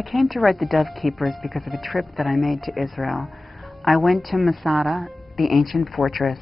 I came to write The Dove Keepers because of a trip that I made to Israel. I went to Masada, the ancient fortress,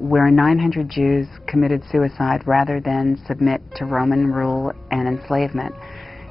where 900 Jews committed suicide rather than submit to Roman rule and enslavement.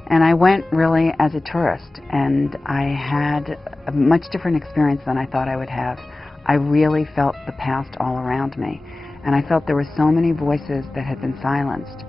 And I went really as a tourist, and I had a much different experience than I thought I would have. I really felt the past all around me, and I felt there were so many voices that had been silenced.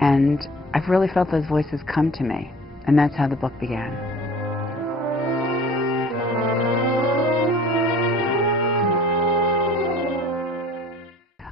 And I've really felt those voices come to me. And that's how the book began.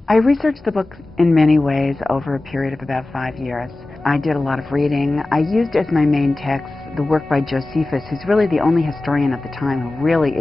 I researched the book in many ways over a period of about five years. I did a lot of reading. I used as my main text the work by Josephus, who's really the only historian at the time who really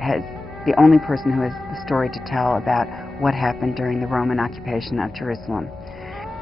has the only person who has the story to tell about what happened during the Roman occupation of Jerusalem.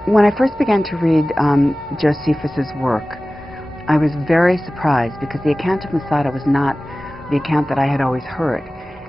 When I first began to read um, Josephus's work, I was very surprised because the account of Masada was not the account that I had always heard.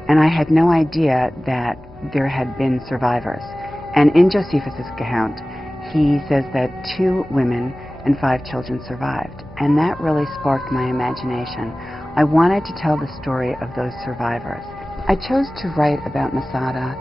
And I had no idea that there had been survivors. And in Josephus's account, he says that two women and five children survived. And that really sparked my imagination. I wanted to tell the story of those survivors. I chose to write about Masada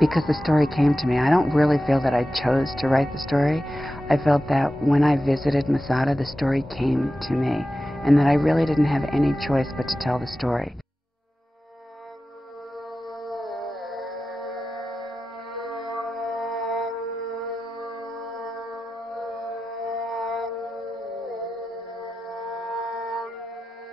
because the story came to me. I don't really feel that I chose to write the story. I felt that when I visited Masada, the story came to me, and that I really didn't have any choice but to tell the story.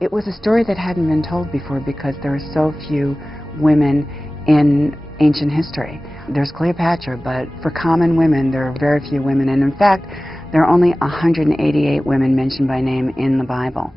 It was a story that hadn't been told before because there are so few women in ancient history. There's Cleopatra, but for common women, there are very few women. And in fact, there are only 188 women mentioned by name in the Bible.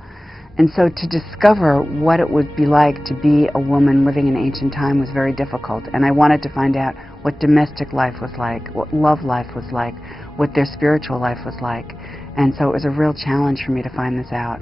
And so to discover what it would be like to be a woman living in ancient time was very difficult. And I wanted to find out what domestic life was like, what love life was like, what their spiritual life was like. And so it was a real challenge for me to find this out.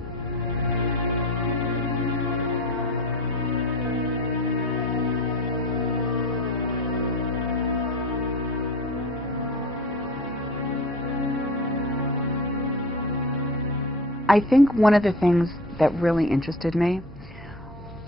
I think one of the things that really interested me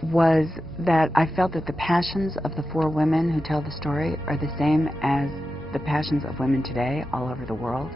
was that I felt that the passions of the four women who tell the story are the same as the passions of women today all over the world.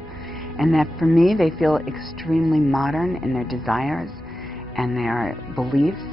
And that for me, they feel extremely modern in their desires and their beliefs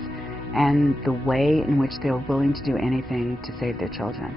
and the way in which they are willing to do anything to save their children.